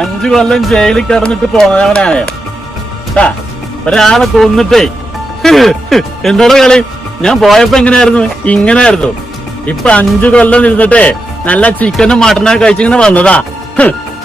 അഞ്ചു കൊല്ലം ജയിലിൽ കിടന്നിട്ട് പോന്നവനായ ട്ടാ, ഒരാളെ കൊന്നിട്ടേ. എന്തോടെ കളി? ഞാൻ പോയപ്പോ എങ്ങനെയായിരുന്നു? ഇങ്ങനെയായിരുന്നു. ഇപ്പൊ അഞ്ചു കൊല്ലം ഇരുന്നിട്ടേ നല്ല ചിക്കനും മട്ടനൊക്കെ കഴിച്ചിങ്ങനെ വന്നതാ.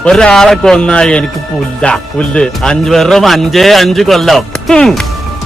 ഒരാളെ കൊന്നായി. എനിക്ക് പുല്ല. പുല്ല്. അഞ്ചു വെറും അഞ്ചേ അഞ്ചു കൊല്ലം.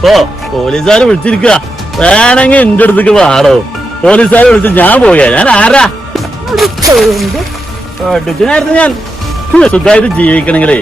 ഓ പോലീസുകാർ വിളിച്ചിരിക്കുക വേണമെങ്കിൽ എന്റെ അടുത്തേക്ക് വാടോ. പോലീസുകാർ വിളിച്ച് ഞാൻ പോയ ഞാൻ ആരാ? അടിച്ചനായിരുന്നു ഞാൻ സുഖമായിട്ട് ജീവിക്കണെങ്കിലേ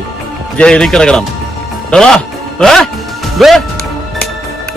ജയിലിൽ കിടക്കണം?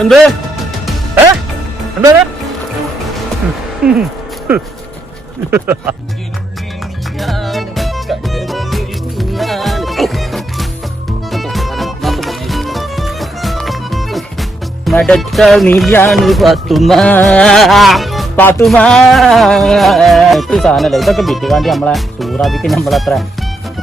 എന്ത്? എന്താ? നടക്ക നീയാണ് പാത്തുമ പാത്തുമ ഇത് സാധനല്ല? ഇതൊക്കെ ബിറ്റുകാണ്ടി നമ്മളെ സൂറാബിക്ക് നമ്മളത്ര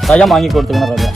സ്വയം വാങ്ങി കൊടുത്തിങ്ങനെ പറയാം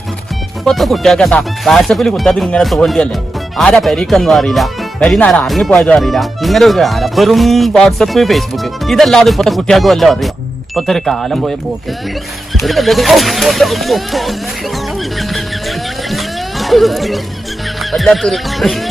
ഇപ്പത്തെ കുട്ടികൾക്കെട്ടാ വാട്സപ്പിൽ കുത്തത് ഇങ്ങനെ തോണ്ടിയല്ലേ? ആരാ പെരീക്കൊന്നും അറിയില്ല. പെരീന്ന് ആരാ അറിഞ്ഞിപ്പോയതും അറിയില്ല. ഇങ്ങനെ ഒരു കാലം. വെറും വാട്സപ്പ് ഫേസ്ബുക്ക്. ഇതല്ലാതെ ഇപ്പത്തെ കുട്ടികൾക്ക് വല്ലതും അറിയാം? ഇപ്പത്തെ ഒരു കാലം പോയ പോക്ക്. വല്ലാത്തൊരു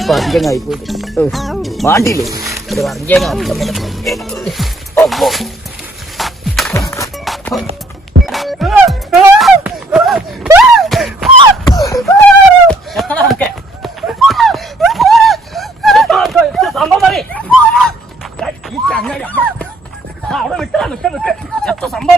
വർഗങ്ങായി സംഭവം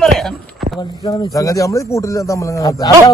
പറയാം സംഗതി നമ്മൾ ഈ കൂട്ടില്ല തമ്മിൽ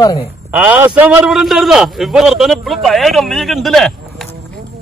പറഞ്ഞേ. ആസാമാർ ഇവിടെ ഉണ്ടായിരുന്നാ? ഇപ്പൊ വർത്താനം ഇപ്പോഴും പഴയ കമ്പനിയൊക്കെ ഉണ്ടല്ലേ?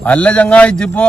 അല്ല ചങ്ങാ ഇജ്ജിപ്പോ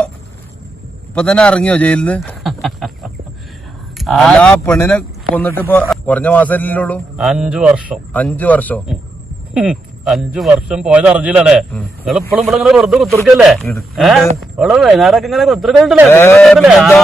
ഇപ്പൊ തന്നെ ഇറങ്ങിയോ ജയിലിൽ അല്ല ആ പെണ്ണിനെ കൊന്നിട്ട് ഇപ്പൊ കുറഞ്ഞ മാസമല്ലേ ഉള്ളൂ? അഞ്ചു വർഷം. അഞ്ചു വർഷം? അഞ്ചു വർഷം പോയത് അറിഞ്ഞില്ലല്ലേ? നിങ്ങൾ ഇപ്പോഴും ഇവിടെ ഇങ്ങനെ വെറുതെ കുത്തിരിക്കല്ലേ? എടുക്കുന്നുണ്ട്. ഇവിടെ വൈകുന്നേരമൊക്കെ ഇങ്ങനെ പിന്നെന്താ?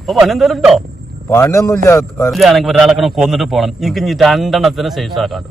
അപ്പൊ പണി എന്തേലും ഉണ്ടോ പണിയൊന്നുമില്ല ഒരാളെ കൊന്നിട്ട് പോണം. എനിക്ക് ഇനി രണ്ടെണ്ണത്തിന് സേഫ് ആക്കാണ്ട്.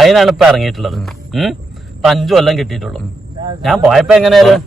അതിനാണ് ഇപ്പൊ ഇറങ്ങിയിട്ടുള്ളത്. ഉം. ഇപ്പൊ അഞ്ചു കൊല്ലം കിട്ടിയിട്ടുള്ളൂ ഞാൻ പോയപ്പോ എങ്ങനെയായിരുന്നു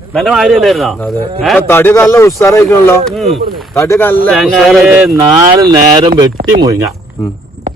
നല്ല ഉഷാറായിക്കണല്ലോ ഞങ്ങൾ നാല് നേരം വെട്ടി മുഴുങ്ങ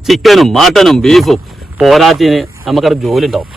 ചിക്കനും മട്ടനും ബീഫും. പോരാത്തിന് നമുക്കവിടെ ജോലി ഉണ്ടാവും.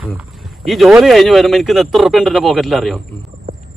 ഈ ജോലി കഴിഞ്ഞ് വരുമ്പോ എനിക്ക് എത്ര റുപ്യ ഉണ്ട് എന്റെ പോക്കറ്റിൽ അറിയാം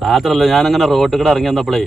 മാത്രല്ല അങ്ങനെ റോട്ടിൽ കൂടെ ഇറങ്ങി വന്നപ്പോഴേ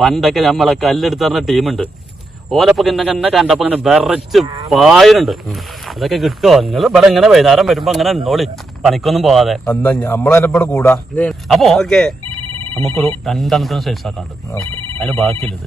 പണ്ടൊക്കെ നമ്മളെ കല്ലെടുത്തറിഞ്ഞ ടീമുണ്ട്. ഓലപ്പൊക്കെ എന്നെ കണ്ടപ്പോ അങ്ങനെ വിറച്ച് പായനുണ്ട് അതൊക്കെ കിട്ടുമോ നിങ്ങൾ ഇവിടെ ഇങ്ങനെ വൈകുന്നേരം വരുമ്പോ അങ്ങനെ ഉണ്ടോളി പണിക്കൊന്നും പോവാതെ. എന്നാ നമ്മളെന്നെപ്പോട് കൂടാ. അപ്പോ നമുക്കൊരു രണ്ടെണ്ണത്തിന് സൈസ് ആക്കാണ്ട് അതിന് ബാക്കിയുള്ളത്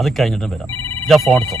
അത് കഴിഞ്ഞിട്ടും വരാം. ഞാൻ ഫോൺ എടുത്തോ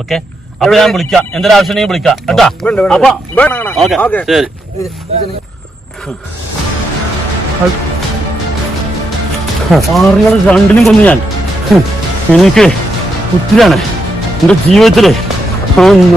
ഓക്കെ? അപ്പൊ ഞാൻ വിളിക്കാം. എന്തൊരു ആവശ്യം വിളിക്കാം. കേട്ടാ? അപ്പൊ ഓക്കെ. ശരി. ആറുകളെ രണ്ടിനും കൊന്നു ഞാൻ. എനിക്ക് ഒത്തിരിയാണ്. എന്റെ ജീവിതത്തിൽ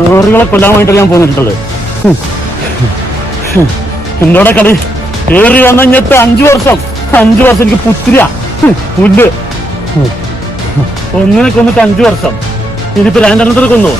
നാറുകളെ കൊല്ലാൻ വേണ്ടിയിട്ട് ഞാൻ പോന്നിട്ടുള്ളത്. എന്തോടെ കളി കേറി വന്ന ഞെത്ത് അഞ്ചു വർഷം അഞ്ചു വർഷം എനിക്ക് പുത്തിരിയാ. പുല്ല് ഒന്നിനെ കൊന്നിട്ട് അഞ്ചു വർഷം. ഇനിയിപ്പോ രണ്ടെണ്ണത്തിന് കൊന്നു.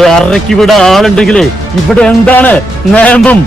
ഇറക്കി ഇവിടെ ആളുണ്ടെങ്കിലേ ഇവിടെ എന്താണ് നേമ്പും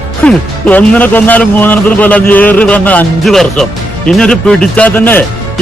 ഒന്നിനെ കൊന്നാലും മൂന്നെണ്ണത്തിന് കൊല്ലാൻ ഏറി വന്ന അഞ്ചു വർഷം. ഇനി ഒരു പിടിച്ചാൽ തന്നെ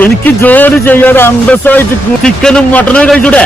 എനിക്ക് ജോലി ചെയ്യാതെ അന്തസ്സായിട്ട് ചിക്കനും മട്ടനും കഴിച്ചൂടെ?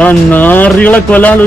ആ നാറികളെ കൊല്ലാൻ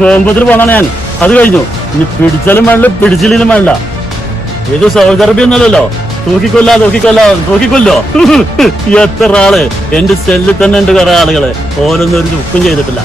കോമ്പത്തിൽ പോന്നാണ് ഞാൻ. അത് കഴിഞ്ഞു. ഇനി പിടിച്ചാലും വേണ്ട പിടിച്ചില്ലെങ്കിലും വേണ്ട. ഇത് സൗദി അറേബ്യ ഒന്നല്ലല്ലോ തൂക്കിക്കൊല്ല തൂക്കിക്കൊല്ല തൂക്കിക്കൊല്ലോ. എത്ര ആൾ. എന്റെ സെല്ലിൽ തന്നെ ഉണ്ട് കുറെ ആളുകൾ. ഓരോന്നും ഒരു ഉപ്പും ചെയ്തിട്ടില്ല.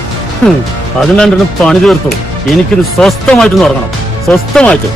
അതിനെ പണി തീർത്തു. എനിക്കിത് സ്വസ്ഥമായിട്ട് ഉറങ്ങണം. സ്വസ്ഥമായിട്ട്.